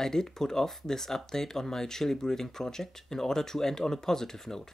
I did put off this update on my chili breeding project in order to end on a positive note,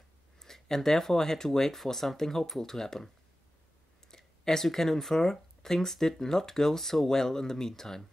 and therefore I had to wait for something hopeful to happen. As you can infer, things did not go so well in the meantime.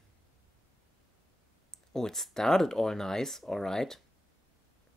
Oh, it started all nice, alright.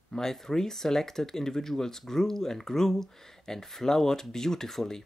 My three selected individuals grew and grew and flowered beautifully.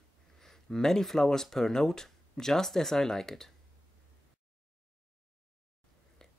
Many flowers per node, just as I like it.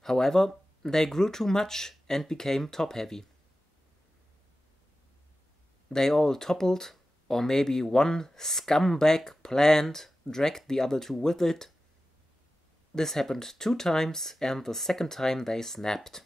However, they grew too much and became top heavy. They all toppled, or maybe one scumbag plant dragged the other two with it. This happened two times, and the second time they snapped.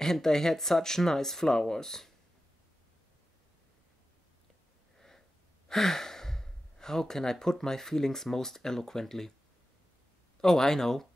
And they had such nice flowers. How can I put my feelings most eloquently? Oh, I know.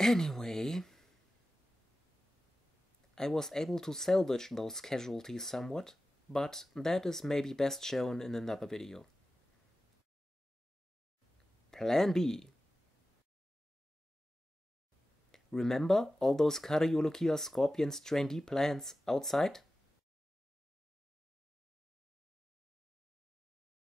Anyway, I was able to salvage those casualties somewhat, but that is maybe best shown in another video. Plan B. Remember all those Cariolokia scorpion strain D plants outside?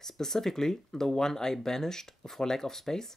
Specifically, the one I banished for lack of space?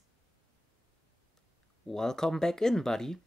Welcome back in, buddy.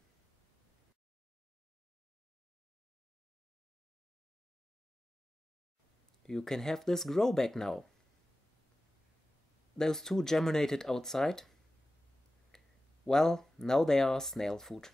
You can have this grow back now. Those two germinated outside. Well, now they are snail food.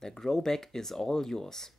The grow back is all yours.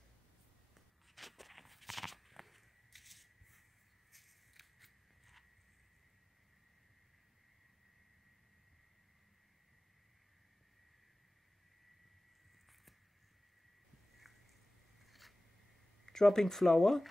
Dropping flower?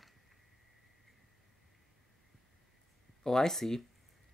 Oh, I see.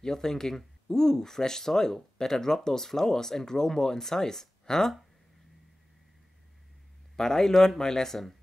You're thinking, ooh, fresh soil. Better drop those flowers and grow more in size, huh? But I learned my lesson.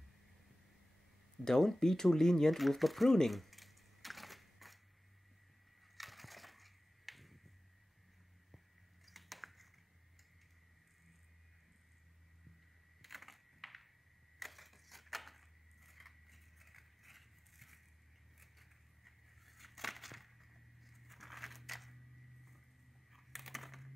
Don't be too lenient with the pruning.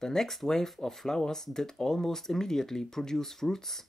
The next wave of flowers did almost immediately produce fruits,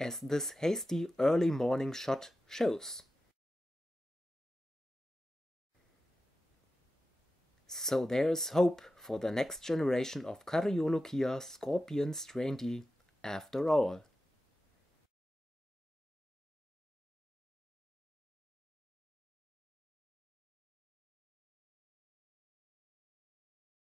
as this hasty early morning shot shows. So there is hope for the next generation of Cariolokia scorpion strain D after all.